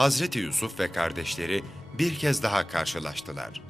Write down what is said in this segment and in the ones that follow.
Hazreti Yusuf ve kardeşleri bir kez daha karşılaştılar.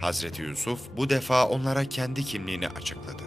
Hazreti Yusuf bu defa onlara kendi kimliğini açıkladı.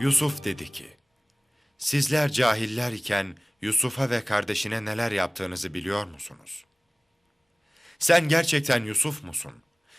Yusuf dedi ki, Sizler cahiller iken Yusuf'a ve kardeşine neler yaptığınızı biliyor musunuz? Sen gerçekten Yusuf musun?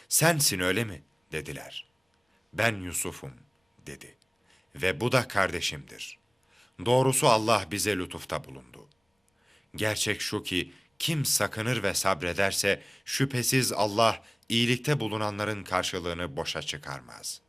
Sensin öyle mi? dediler. Ben Yusuf'um dedi. Ve bu da kardeşimdir. Doğrusu Allah bize lütufta bulundu. Gerçek şu ki kim sakınır ve sabrederse şüphesiz Allah iyilikte bulunanların karşılığını boşa çıkarmaz.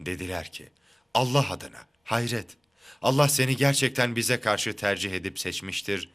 Dediler ki Allah adına hayret Allah seni gerçekten bize karşı tercih edip seçmiştir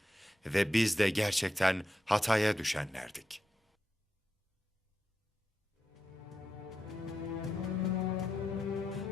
ve biz de gerçekten hataya düşenlerdik.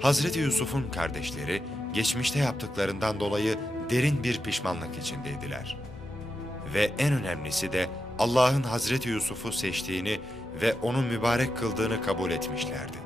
Hazreti Yusuf'un kardeşleri geçmişte yaptıklarından dolayı derin bir pişmanlık içindeydiler. Ve en önemlisi de Allah'ın Hazreti Yusuf'u seçtiğini ve onu mübarek kıldığını kabul etmişlerdi.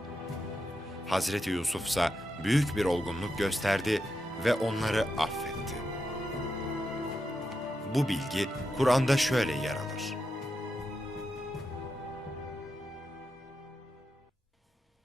Hazreti Yusuf ise büyük bir olgunluk gösterdi ve onları affetti. Bu bilgi Kur'an'da şöyle yer alır.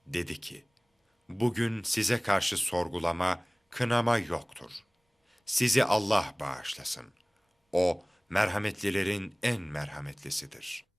Dedi ki, bugün size karşı sorgulama, kınama yoktur. Sizi Allah bağışlasın. O, merhametlilerin en merhametlisidir.''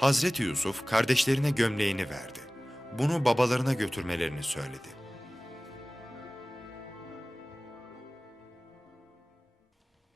Hazreti Yusuf kardeşlerine gömleğini verdi. Bunu babalarına götürmelerini söyledi.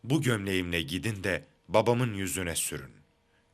Bu gömleğimle gidin de babamın yüzüne sürün.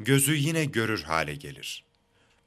Gözü yine görür hale gelir.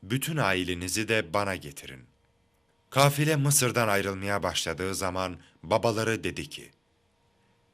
Bütün ailenizi de bana getirin. Kafile Mısır'dan ayrılmaya başladığı zaman babaları dedi ki,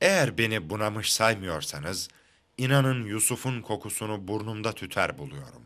Eğer beni bunamış saymıyorsanız, inanın Yusuf'un kokusunu burnumda tüter buluyorum.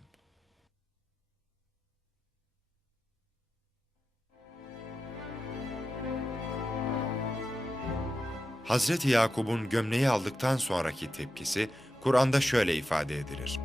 Hazreti Yakub'un gömleği aldıktan sonraki tepkisi Kur'an'da şöyle ifade edilir.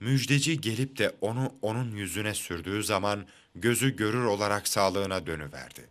Müjdeci gelip de onu onun yüzüne sürdüğü zaman gözü görür olarak sağlığına dönüverdi.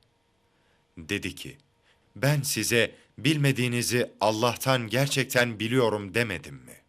Dedi ki, ben size bilmediğinizi Allah'tan gerçekten biliyorum demedim mi?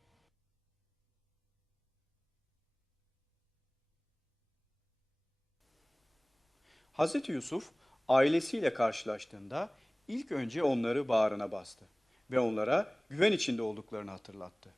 Hazreti Yusuf ailesiyle karşılaştığında ilk önce onları bağrına bastı ve onlara güven içinde olduklarını hatırlattı.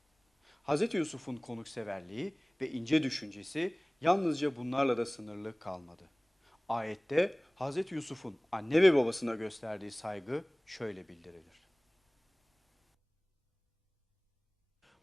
Hazreti Yusuf'un konukseverliği ve ince düşüncesi yalnızca bunlarla da sınırlı kalmadı. Ayette Hazreti Yusuf'un anne ve babasına gösterdiği saygı şöyle bildirilir.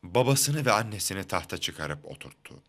Babasını ve annesini tahta çıkarıp oturttu.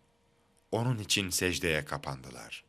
Onun için secdeye kapandılar.''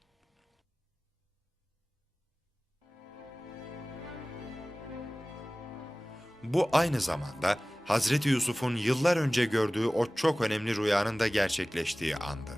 Bu aynı zamanda Hazreti Yusuf'un yıllar önce gördüğü o çok önemli rüyanın da gerçekleştiği andı.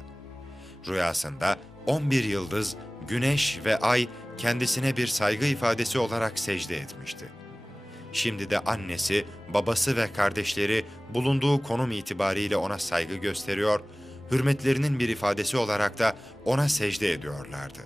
Rüyasında 11 yıldız, güneş ve ay kendisine bir saygı ifadesi olarak secde etmişti. Şimdi de annesi, babası ve kardeşleri bulunduğu konum itibariyle ona saygı gösteriyor, hürmetlerinin bir ifadesi olarak da ona secde ediyorlardı.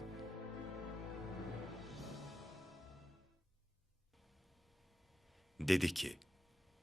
Dedi ki,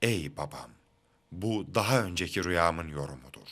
Ey babam, bu daha önceki rüyamın yorumudur.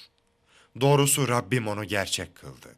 Doğrusu Rabbim onu gerçek kıldı.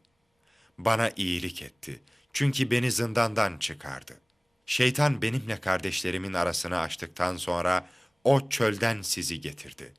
Bana iyilik etti. Çünkü beni zindandan çıkardı. Şeytan benimle kardeşlerimin arasını açtıktan sonra o çölden sizi getirdi.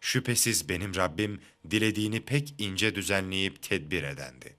Şüphesiz benim Rabbim dilediğini pek ince düzenleyip tedbir edendi.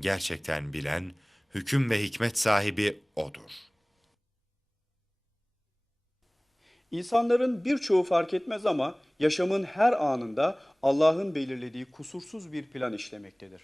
Gerçekten bilen, hüküm ve hikmet sahibi O'dur.'' İnsanların birçoğu fark etmez ama yaşamın her anında Allah'ın belirlediği kusursuz bir plan işlemektedir.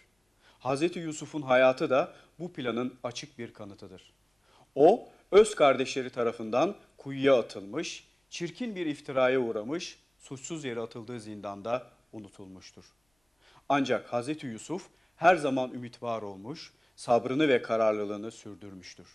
Hz. Yusuf'un hayatı da bu planın açık bir kanıtıdır. O, öz kardeşleri tarafından kuyuya atılmış, çirkin bir iftiraya uğramış, suçsuz yere atıldığı zindanda unutulmuştur. Ancak Hz. Yusuf her zaman ümit var olmuş, sabrını ve kararlılığını sürdürmüştür.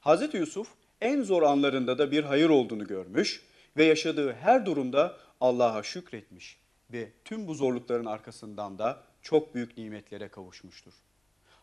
Hz. Yusuf en zor anlarında da bir hayır olduğunu görmüş ve yaşadığı her durumda Allah'a şükretmiş ve tüm bu zorlukların arkasından da çok büyük nimetlere kavuşmuştur.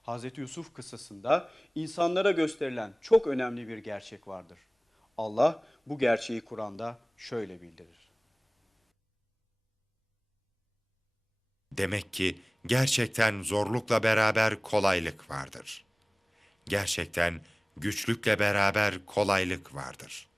Hz. Yusuf kıssasında insanlara gösterilen çok önemli bir gerçek vardır. Allah bu gerçeği Kur'an'da şöyle bildirir. Demek ki gerçekten zorlukla beraber kolaylık vardır. Gerçekten güçlükle beraber kolaylık vardır.